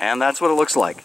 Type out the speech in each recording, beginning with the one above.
And that's what it looks like.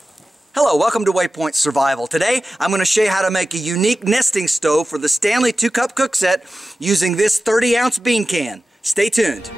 Hello, welcome to Waypoint Survival. Today, I'm going to show you how to make a unique nesting stove for the Stanley 2-Cup Cook Set using this 30-ounce bean can. Stay tuned.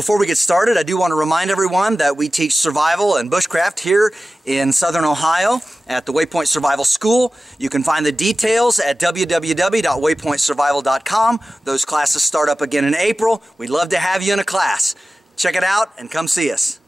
Before we get started, I do want to remind everyone that we teach survival and bushcraft here in Southern Ohio at the Waypoint Survival School. You can find the details at www.waypointsurvival.com. Those classes start up again in April. We'd love to have you in a class. Check it out and come see us.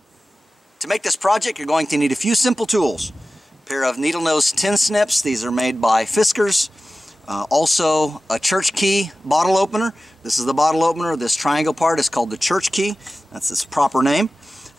To make this project, you're going to need a few simple tools. A pair of needle nose tin snips. These are made by Fiskars. Uh, also, a church key bottle opener. This is the bottle opener. This triangle part is called the church key. That's its proper name.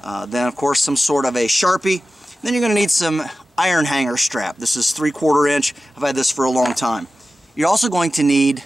Uh, then, of course, some sort of a Sharpie. Then you're going to need some iron hanger strap. This is three quarter inch. I've had this for a long time. You're also going to need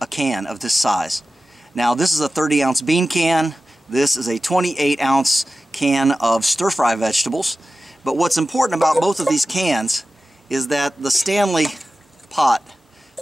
a can of this size. Now, this is a 30 ounce bean can. This is a 28 ounce can of stir fry vegetables. But what's important about both of these cans is that the Stanley pot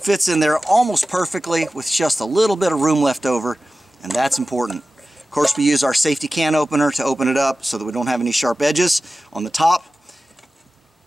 fits in there almost perfectly with just a little bit of room left over and that's important. Of course we use our safety can opener to open it up so that we don't have any sharp edges on the top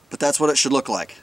but that's what it should look like.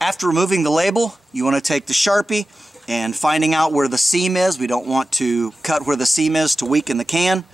After removing the label you want to take the Sharpie and finding out where the seam is. We don't want to cut where the seam is to weaken the can.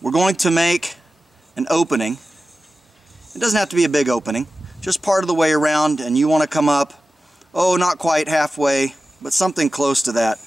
We're going to make an opening. It doesn't have to be a big opening, just part of the way around and you want to come up oh, not quite halfway, but something close to that.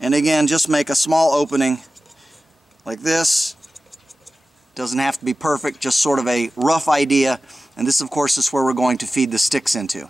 And again, just make a small opening like this. Doesn't have to be perfect, just sort of a rough idea. And this, of course, is where we're going to feed the sticks into.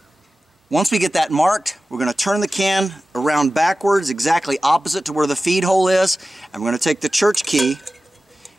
Once we get that marked, we're going to turn the can around backwards, exactly opposite to where the feed hole is. We're going to take the church key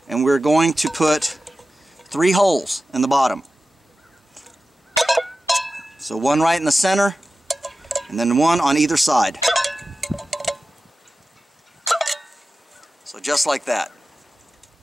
and we're going to put three holes in the bottom. So one right in the center, and then one on either side. So just like that.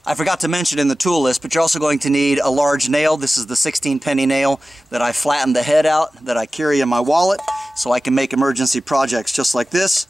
I forgot to mention in the tool list, but you're also going to need a large nail. This is the 16 penny nail that I flattened the head out that I carry in my wallet so I can make emergency projects just like this.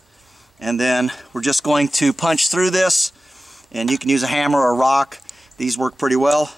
And then we're just going to punch through this and you can use a hammer or a rock. These work pretty well.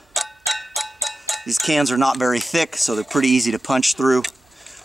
These cans are not very thick so they're pretty easy to punch through.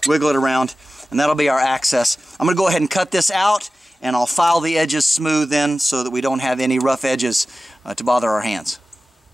Wiggle it around and that'll be our access. I'm going to go ahead and cut this out and I'll file the edges smooth in so that we don't have any rough edges uh, to bother our hands.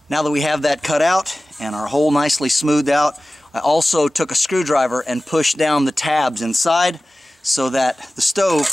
Now that we have that cut out and our hole nicely smoothed out, I also took a screwdriver and pushed down the tabs inside so that the stove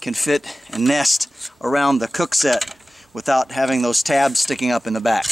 can fit and nest around the cook set without having those tabs sticking up in the back.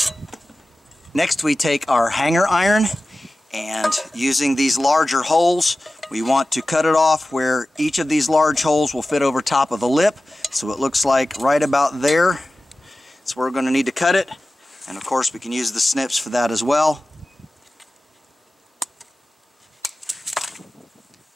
Next we take our hanger iron and using these larger holes we want to cut it off where each of these large holes will fit over top of the lip. So it looks like right about there. That's where we're going to need to cut it. And of course we can use the snips for that as well.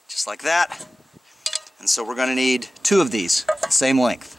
Just like that. And so we're going to need two of these, same length.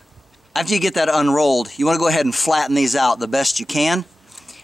After you get that unrolled, you want to go ahead and flatten these out the best you can.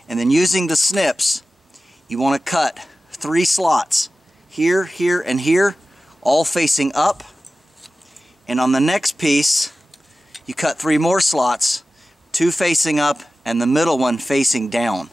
And then using the snips, you want to cut three slots here, here, and here, all facing up. And on the next piece, you cut three more slots, two facing up and the middle one facing down.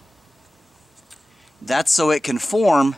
That's so it can form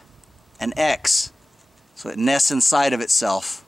an X, so it nests inside of itself,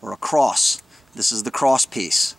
or a cross. This is the cross piece.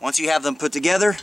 Once you have them put together,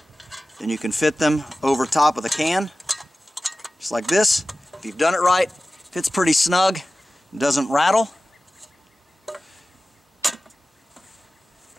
then you can fit them over top of the can, just like this. If you've done it right, fits pretty snug doesn't rattle.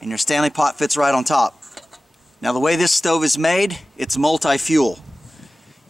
And your Stanley pot fits right on top. Now the way this stove is made, it's multi-fuel.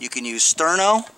You can use sterno,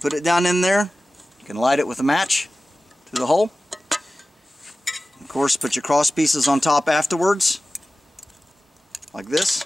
put it down in there. You can light it with a match through the hole. Of course, put your cross pieces on top afterwards, like this.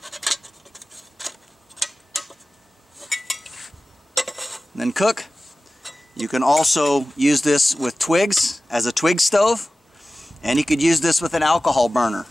And then cook. You can also use this with twigs as a twig stove and you could use this with an alcohol burner.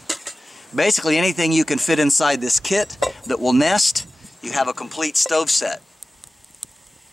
Basically anything you can fit inside this kit that will nest, you have a complete stove set.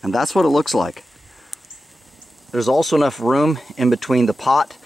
And that's what it looks like. There's also enough room in between the pot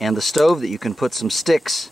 and the stove that you can put some sticks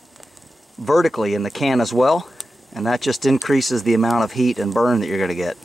vertically in the can as well and that just increases the amount of heat and burn that you're going to get.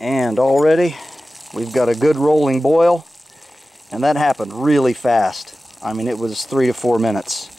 And already we've got a good rolling boil and that happened really fast. I mean it was three to four minutes.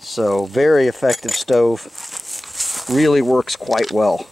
So very effective stove, really works quite well.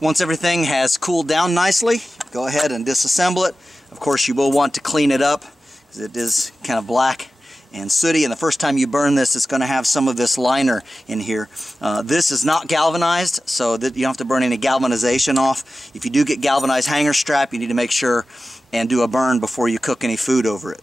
Once everything has cooled down nicely, go ahead and disassemble it. Of course you will want to clean it up because it is kind of black and sooty and the first time you burn this it's going to have some of this liner in here. Uh, this is not galvanized so that you don't have to burn any galvanization off. If you do get galvanized hanger strap you need to make sure and do a burn before you cook any food over it.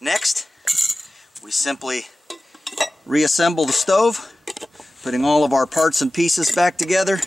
Next we simply reassemble the stove putting all of our parts and pieces back together.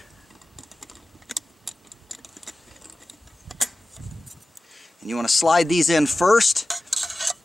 And you want to slide these in first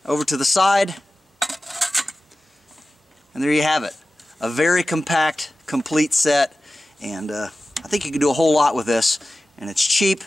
over to the side and there you have it. A very compact, complete set. And uh, I think you can do a whole lot with this. And it's cheap.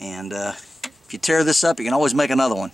And uh, if you tear this up, you can always make another one.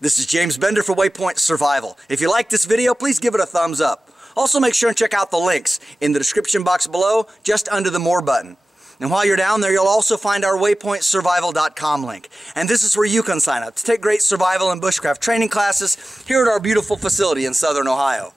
This is James Bender for Waypoint Survival. If you like this video, please give it a thumbs up. Also make sure and check out the links in the description box below, just under the More button. And while you're down there, you'll also find our waypointsurvival.com link. And this is where you can sign up to take great survival and bushcraft training classes here at our beautiful facility in Southern Ohio.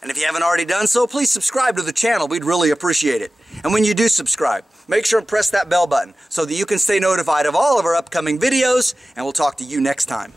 And if you haven't already done so, please subscribe to the channel. We'd really appreciate it. And when you do subscribe, make sure and press that bell button so that you can stay notified of all of our upcoming videos, and we'll talk to you next time.